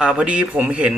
อพอดีผมเห็น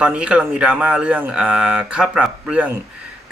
ตอนนี้กำลังมีดราม่าเรื่องอค่าปรับเรื่อง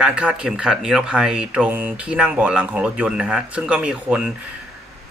การคาดเข็มขัดนิรภัยตรงที่นั่งเบาะหลังของรถยนต์นะฮะ ซึ่งก็มีคน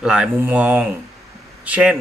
หลายมุมมอง เช่น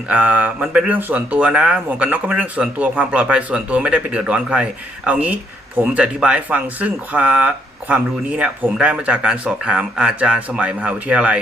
มันเป็นเรื่องส่วนตัวนะ หมวกกันน็อกก็เป็นเรื่องส่วนตัวความปลอดภัยส่วนตัวไม่ได้ไปเดือดร้อนใคร เอางี้ผมจะอธิบายให้ฟังซึ่งความความรู้นี้เนี่ยผมได้มาจากการสอบถามอาจารย์สมัยมหาวิทยาลัย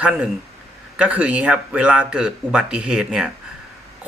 ท่านหนึ่ง ก็คืออย่างนี้ครับ เวลาเกิดอุบัติเหตุเนี่ย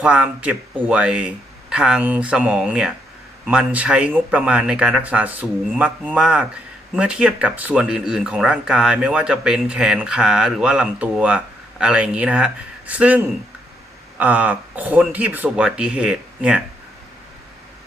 ความเจ็บป่วยทางสมองเนี่ย มันใช้งบประมาณในการรักษาสูงมาก ๆ เมื่อเทียบกับส่วนอื่น ๆ ของร่างกายไม่ว่าจะเป็นแขนขาหรือว่าลำตัวอะไรอย่างนี้นะฮะ ซึ่งคนที่ประสบอุบัติเหตุเนี่ย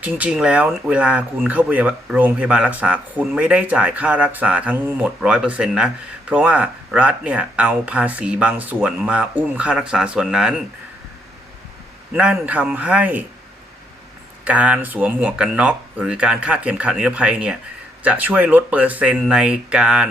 จริง ๆ แล้วเวลาคุณเข้าโรงพยาบาลรักษาคุณไม่ได้จ่ายค่ารักษาทั้งหมดร้อยเปอร์เซ็นต์นะ เพราะว่ารัฐเนี่ยเอาภาษีบางส่วนมาอุ้มค่ารักษาส่วนนั้น นั่นทำให้การสวมหมวกกันน็อก หรือการคาดเข็มขัดนิรภัยเนี่ยจะช่วยลดเปอร์เซ็นต์ในการ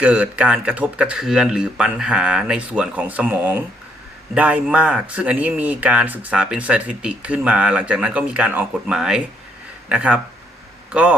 เกิดการกระทบกระเทือนหรือปัญหาในส่วนของสมองได้มาก ซึ่งอันนี้มีการศึกษาเป็นสถิติขึ้นมา หลังจากนั้นก็มีการออกกฎหมายนะครับ ก็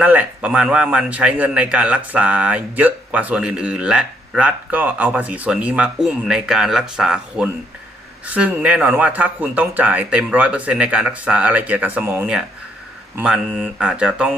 นั่นแหละประมาณว่ามันใช้เงินในการรักษาเยอะกว่าส่วนอื่น ๆ และ รัฐก็เอาภาษีส่วนนี้มาอุ้มในการรักษาคน ซึ่งแน่นอนว่าถ้าคุณต้องจ่ายเต็มร้อยเปอร์เซ็นในการรักษาอะไรเกี่ยวกับสมองเนี่ย มันอาจจะต้อง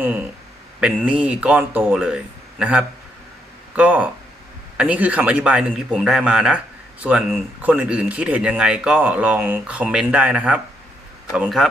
เป็นหนี้ก้อนโตเลยนะครับ ก็อันนี้คือคำอธิบายหนึ่งที่ผมได้มานะ ส่วนคนอื่นๆ คิดเห็นยังไงก็ลองคอมเมนต์ได้นะครับ ขอบคุณครับ